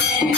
Thank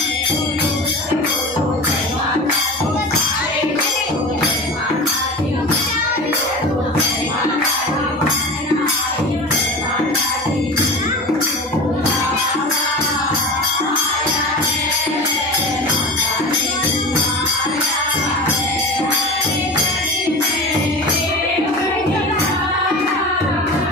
you.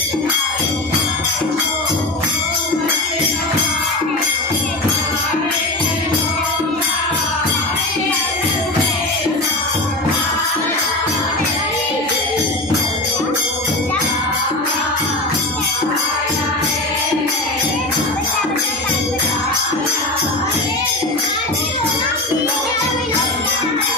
I'm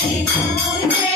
Thank you.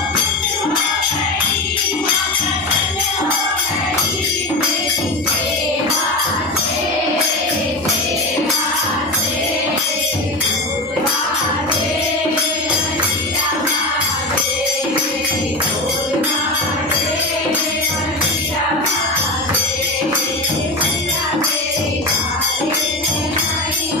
Thank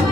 you.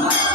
Thank you.